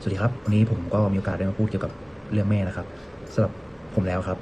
สวัสดีครับ วันนี้ผมก็มีโอกาสได้มาพูดเกี่ยวกับเรื่องแม่นะครับสำหรับผมแล้วครับ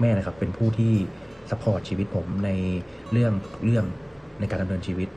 แม่นะครับเป็นผู้ที่ซัพพอร์ตชีวิตผมในเรื่องเรื่องในการดำเนินชีวิต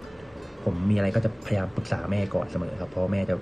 ผมมีอะไรก็จะพยายามปรึกษาแม่ก่อนเสมอครับ เพราะแม่จะ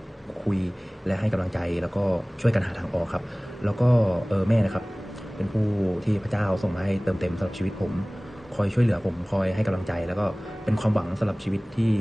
คุยและให้กำลังใจแล้วก็ช่วยกันหาทางออกครับ แล้วก็เออแม่นะครับ เป็นผู้ที่พระเจ้าส่งมาให้เติมเต็มสำหรับชีวิตผม คอยช่วยเหลือผมคอยให้กำลังใจ แล้วก็เป็นความหวังสำหรับชีวิตที่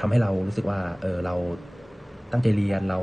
ทำให้เรารู้สึกว่าเออเรา ตั้งใจเรียนเรา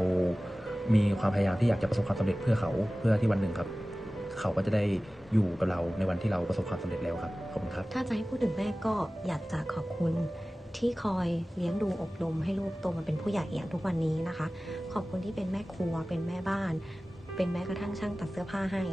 มีความพยายามที่อยากจะประสบความสำเร็จเพื่อเขาเพื่อที่วันหนึ่งครับ เขาก็จะได้อยู่กับเราในวันที่เราประสบความสำเร็จแล้วครับขอบคุณครับ ถ้าจะให้พูดถึงแม่ก็อยากจะขอบคุณที่คอยเลี้ยงดูอบรมให้ลูกโตมาเป็นผู้ใหญ่อย่างทุกวันนี้นะคะ ขอบคุณที่เป็นแม่ครัวเป็นแม่บ้าน เป็นแม้กระทั่งช่างตัดเสื้อผ้าให้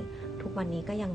ทุกวันนี้ก็ยัง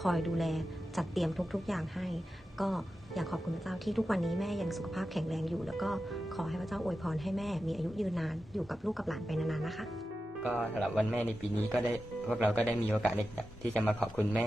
คอยดูแลจัดเตรียมทุกๆอย่างให้ ก็ อยากขอบคุณพระเจ้าที่ทุกวันนี้แม่ยังสุขภาพแข็งแรงอยู่ แล้วก็ขอให้พระเจ้าอวยพรให้แม่มีอายุยืนนานอยู่กับลูกกับหลานไปนานๆนะคะ ก็สำหรับวันแม่ในปีนี้ก็ได้พวกเราก็ได้มีโอกาสในที่จะมาขอบคุณแม่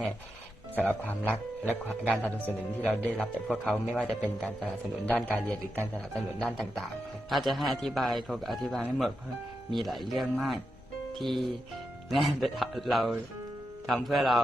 สำหรับความรักและการสนับสนุนที่เราได้รับจากพวกเขาไม่ว่าจะเป็นการสนับสนุนด้านการเรียนหรือการสนับสนุนด้านต่างๆ ถ้าจะให้อธิบายคงอธิบายไม่หมดเพราะมีหลายเรื่องมากที่แม่เราทำเพื่อเรา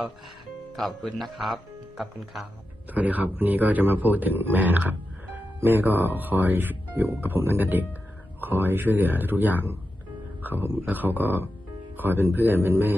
ขอบคุณนะครับขอบคุณครับ สวัสดีครับวันนี้ก็จะมาพูดถึงแม่นะครับ แม่ก็คอยอยู่กับผมตั้งแต่เด็ก คอยช่วยเหลือทุกอย่างครับผมแล้วเขาก็คอยเป็นเพื่อนเป็นแม่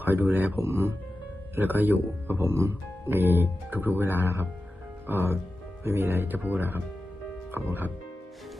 คอยดูแลผม แล้วก็อยู่กับผมในทุกๆเวลานะครับก็ไม่มีอะไรจะพูดแล้วครับขอบคุณครับ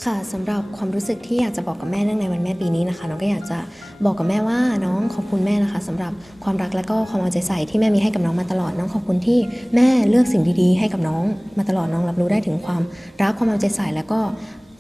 ค่ะสำหรับความรู้สึกที่อยากจะบอกกับแม่เนื่องในวันแม่ปีนี้นะคะน้องก็อยากจะบอกกับแม่ว่าน้องขอบคุณแม่นะคะสำหรับความรักและก็ความเอาใจใส่ที่แม่มีให้กับน้องมาตลอด น้องขอบคุณที่แม่เลือกสิ่งดีๆ ให้กับน้อง มาตลอดน้องรับรู้ได้ถึงความรักความเอาใจใส่แล้วก็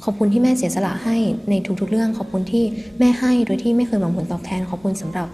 ขอบคุณที่แม่เสียสละให้ในทุกๆเรื่อง ขอบคุณที่แม่ให้โดยที่ไม่เคยหวังผลตอบแทน ขอบคุณสำหรับ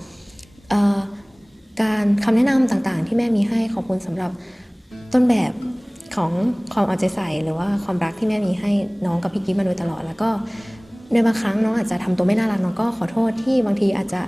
การคำแนะนำต่างๆ ที่แม่มีให้ขอบคุณสำหรับต้นแบบ ของความเอาใจใส่หรือว่าความรักที่แม่มีให้น้องกับพี่กิ๊ฟมาโดยตลอด แล้วก็ในบางครั้งน้องอาจจะทำตัวไม่น่ารักน้องก็ขอโทษที่บางทีอาจจะ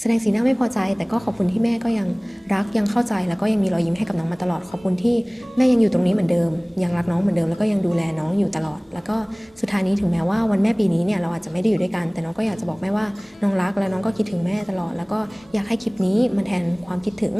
แสดงสีหน้าไม่พอใจ แต่ก็ขอบคุณที่แม่ก็ยังรักยังเข้าใจ แล้วก็ยังมีรอยยิ้มให้กับน้องมาตลอด ขอบคุณที่แม่ยังอยู่ตรงนี้เหมือนเดิม ยังรักน้องเหมือนเดิมแล้วก็ยังดูแลน้องอยู่ตลอด แล้วก็สุดท้ายนี้ถึงแม้ว่าวันแม่ปีนี้เนี่ยเราอาจจะไม่ได้อยู่ด้วยกัน แต่น้องก็อยากจะบอกแม่ว่าน้องรักและน้องก็คิดถึงแม่ตลอด แล้วก็อยากให้คลิปนี้มันแทนความคิดถึง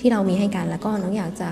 ที่เรามีให้กัน แล้วก็น้องอยากจะ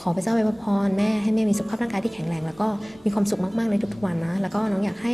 ขอพระเจ้าอวยพรแม่ให้แม่มีสุขภาพร่างกายที่แข็งแรง แล้วก็มีความสุขมากๆในทุกๆวันนะ แล้วก็น้องอยากให้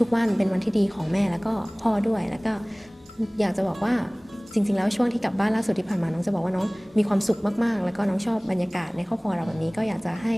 ทุกๆวันเป็นวันที่ดีของแม่แล้วก็พ่อด้วย แล้วก็อยากจะบอกว่าจริงๆ แล้วช่วงที่กลับบ้านล่าสุดที่ผ่านมาน้องจะบอกว่าน้องมีความสุขมากๆ แล้วก็น้องชอบบรรยากาศในครอบครัวเราแบบนี้ก็อยากจะให้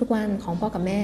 ทุกๆวันของพ่อกับแม่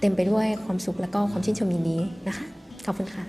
เต็มไปด้วยความสุขแล้วก็ความชื่นชมยินดีนะคะขอบคุณค่ะ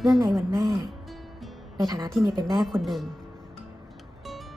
เรื่องในวันแม่ ในฐานะที่มีเป็นแม่คนหนึ่ง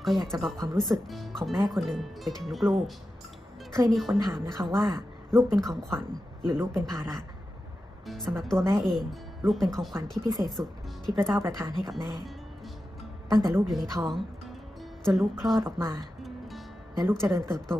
ก็อยากจะบอกความรู้สึกของแม่คนหนึ่งไปถึงลูกๆ เคยมีคนถามนะคะว่า ลูกเป็นของขวัญหรือลูกเป็นภาระสำหรับตัวแม่เอง ลูกเป็นของขวัญที่พิเศษสุดที่พระเจ้าประทานให้กับแม่ ตั้งแต่ลูกอยู่ในท้อง จนลูกคลอดออกมา และลูกจเจริญเติบโต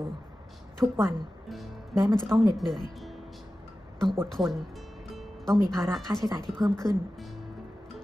ทุกวันแม้มันจะต้องเหน็ดเหนื่อย ต้องอดทน ต้องมีภาระค่าใช้จ่ายที่เพิ่มขึ้น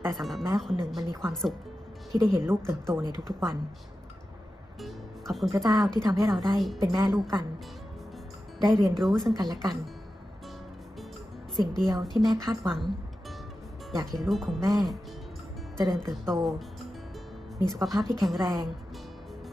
แต่สำหรับแม่คนหนึ่งมันมีความสุขที่ได้เห็นลูกเติบโตในทุกๆวัน ขอบคุณพระเจ้าที่ทำให้เราได้เป็นแม่ลูกกัน ได้เรียนรู้ซึ่งกันและกัน สิ่งเดียวที่แม่คาดหวัง อยากเห็นลูกของแม่เจริญเติบโต มีสุขภาพที่แข็งแรง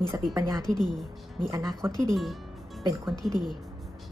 มีสติปัญญาที่ดี มีอนาคตที่ดี เป็นคนที่ดี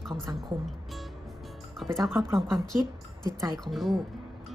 ของสังคม ขอพระเจ้าครอบครองความคิดจิตใจของลูก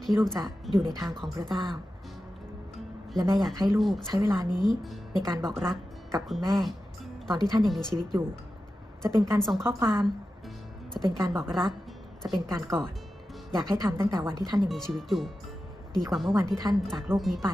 ที่ลูกจะอยู่ในทางของพระเจ้า และแม่อยากให้ลูกใช้เวลานี้ในการบอกรักกับคุณแม่ ตอนที่ท่านยังมีชีวิตอยู่ จะเป็นการส่งข้อความ จะเป็นการบอกรัก จะเป็นการกอด อยากให้ทำตั้งแต่วันที่ท่านยังมีชีวิตอยู่ ดีกว่าเมื่อวันที่ท่านจากโลกนี้ไป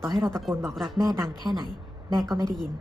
ต่อให้เราตะโกนบอกรักแม่ดังแค่ไหน แม่ก็ไม่ได้ยิน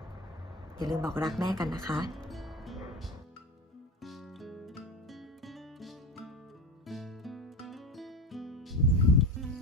อย่าลืมบอกรักแม่กันนะคะ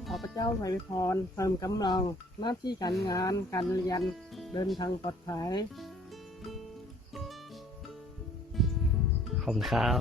ขอพระเจ้าอวยพรเพิ่มกำลังหน้าที่การงาน การเรียนเดินทางปลอดภัย ขอบคุณครับ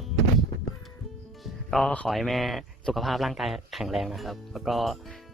ก็ขอให้แม่สุขภาพร่างกายแข็งแรงนะครับ แล้วก็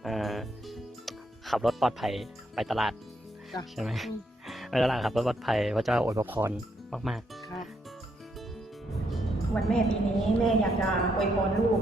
เอ่อขับรถปลอดภัยไปตลาดจ้ะใช่ไหมอืมไปตลาดขับรถปลอดภัยพระเจ้าอวยพรมากครับวันแม่ปีนี้แม่อยากจะอวยพรลูก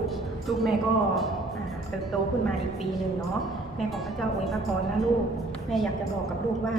ลูกแม่ก็อ่าเติบโตขึ้นมาอีกปีหนึ่งเนาะแม่ของพระเจ้าอวยพรนะลูก แม่อยากจะบอกกับลูกว่า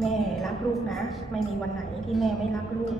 แม่รักลูกนะ ไม่มีวันไหนที่แม่ไม่รักลูก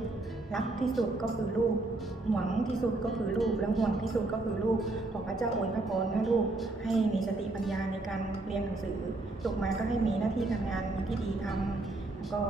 รักที่สุดก็คือลูก หวังที่สุดก็คือลูก แล้วห่วงที่สุดก็คือลูก ขอพระเจ้าอวยพรนะลูก ให้มีสติปัญญาในการเรียนหนังสือจบมาก็ให้มีหน้าที่การงานที่ดีทำแล้วก็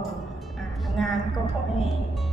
ทำงานก็ขอให้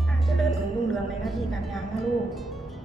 อ่าเจริญรุ่งเรืองในหน้าที่การงานนะลูก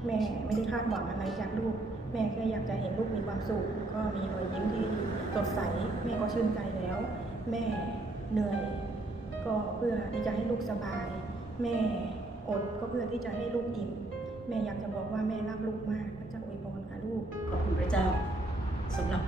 แม่ไม่ได้คาดหวังอะไรจากลูก แม่แค่อยากจะเห็นลูกมีความสุขแล้วก็มีรอยยิ้มที่สดใส แม่ก็ชื่นใจแล้ว แม่เหนื่อย ก็เพื่อที่จะให้ลูกสบาย แม่อดก็เพื่อที่จะให้ลูกอิ่มแม่อยากจะบอกว่าแม่รักลูกมากพระเจ้าอวยพรค่ะลูกขอบคุณพระเจ้าสำหรับ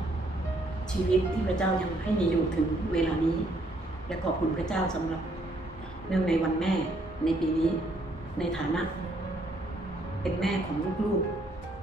ชีวิตที่พระเจ้ายังให้มีอยู่ถึงเวลานี้ และขอบคุณพระเจ้าสำหรับเนื่องในวันแม่ในปีนี้ในฐานะ เป็นแม่ของลูก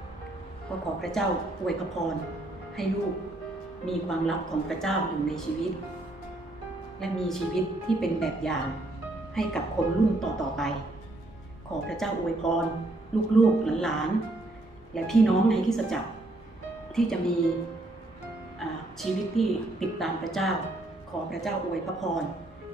ๆก็ขอพระเจ้าอวยพรให้ลูกมีความรักของพระเจ้าอยู่ในชีวิต และมีชีวิตที่เป็นแบบอย่างให้กับคนรุ่นต่อๆไป ขอพระเจ้าอวยพร ลูกๆหลานๆ และพี่น้องในคริสจักรที่จะมีชีวิตที่ติดตามพระเจ้า ขอพระเจ้าอวยพระพร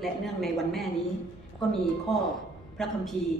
และเนื่องในวันแม่นี้ ก็มีข้อพระคัมภีร์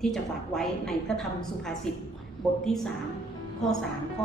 ที่จะฝากไว้ในพระธรรมสุภาษิตบทที่ 3 ข้อ 3 ข้อ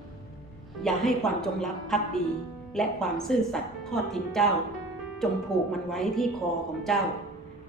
4 อย่าให้ความจงรักภักดี และความซื่อสัตย์ทอดทิ้งเจ้า จงผูกมันไว้ที่คอของเจ้า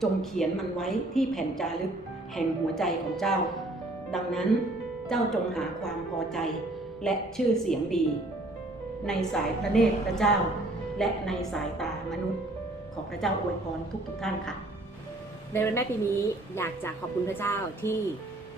จงเขียนมันไว้ที่แผ่นจารึกแห่งหัวใจของเจ้า ดังนั้นเจ้าจงหาความพอใจและชื่อเสียงดี ในสายพระเนตรพระเจ้า และในสายตามนุษย์ขอพระเจ้าอวยพรทุกๆทท่านค่ะ ในวันแม่ปีนี้อยากจะขอบคุณพระเจ้าที่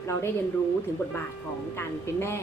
เราได้เรียนรู้ถึงบทบาทของการเป็นแม่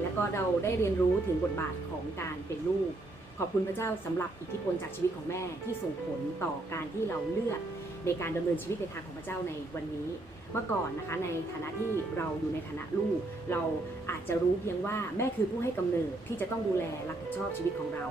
และก็เราได้เรียนรู้ถึงบทบาทของการเป็นลูก ขอบคุณพระเจ้าสำหรับอิทธิพลจากชีวิตของแม่ที่ส่งผลต่อการที่เราเลือกในการดำเนินชีวิตในทางของพระเจ้าในวันนี้ เมื่อก่อนนะคะในฐานะที่เราอยู่ในฐานะลูก เราอาจจะรู้เพียงว่าแม่คือผู้ให้กำเนิดที่จะต้องดูแลรับผิดชอบชีวิตของเรา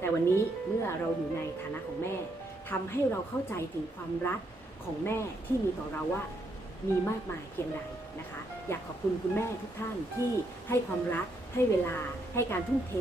แต่วันนี้เมื่อเราอยู่ในฐานะของแม่ทำให้เราเข้าใจถึงความรักของแม่ที่มีต่อเราว่ามีมากมายเพียงใดนะคะ อยากขอบคุณคุณแม่ทุกท่านที่ให้ความรัก ให้เวลา ให้การทุ่มเท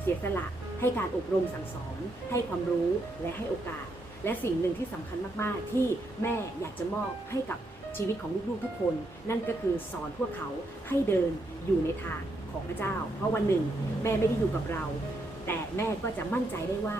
เสียสละ ให้การอบรมสั่งสอน ให้ความรู้และให้โอกาส และสิ่งหนึ่งที่สำคัญมากๆ ที่แม่อยากจะมอบให้กับชีวิตของลูกๆทุกคน นั่นก็คือสอนพวกเขาให้เดินอยู่ในทางของพระเจ้า เพราะวันหนึ่ง แม่ไม่ได้อยู่กับเรา แต่แม่ก็จะมั่นใจได้ว่า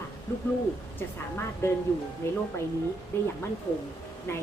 ลูกๆจะสามารถเดินอยู่ในโลกใบนี้ได้อย่างมั่นคงใน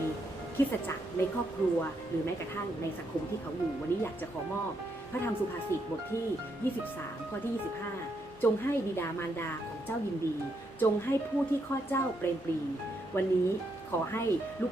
คริสตจักรในครอบครัว หรือแม้กระทั่งในสังคมที่เขาอยู่ วันนี้อยากจะขอมอบ พระธรรมสุภาษิตบทที่ 23 ข้อที่ 25 จงให้บิดามารดาของเจ้ายินดี จงให้ผู้ที่ข้อเจ้าเปรมปรี วันนี้ขอให้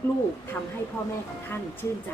ลูกๆทำให้พ่อแม่ของท่านชื่นใจ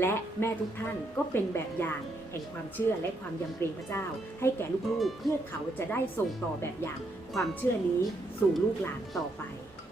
และแม่ทุกท่านก็เป็นแบบอย่างแห่งความเชื่อและความยำเกรงพระเจ้า ให้แก่ลูกๆ เพื่อเขาจะได้ส่งต่อแบบอย่างความเชื่อนี้สู่ลูกหลานต่อไป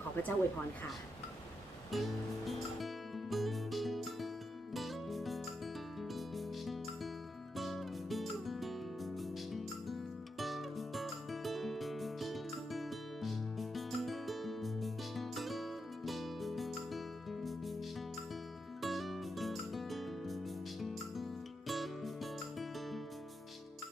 ขอพระเจ้าอวยพรค่ะ